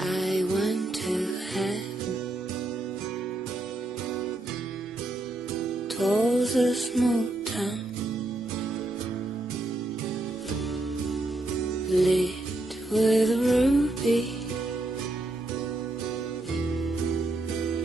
I went to heaven. Twas a small town, lit with ruby,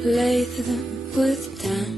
laden with down.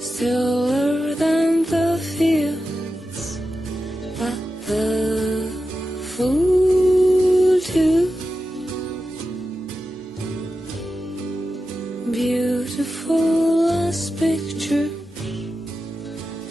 Stiller than the fields, Beautiful as pictures,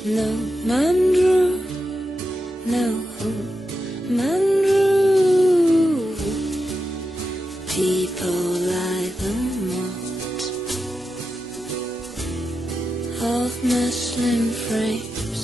no man drew, no man drew. People like the mold of Mechlin frames.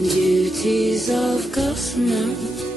Duties of gossamer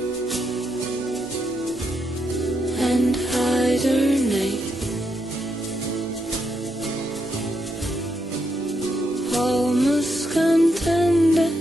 Somos contented.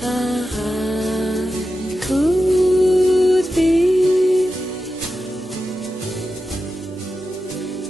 I could be.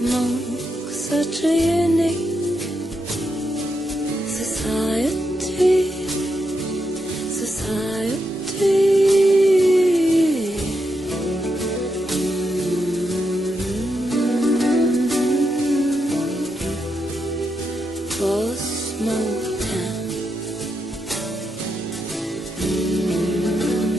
Non, such a unique.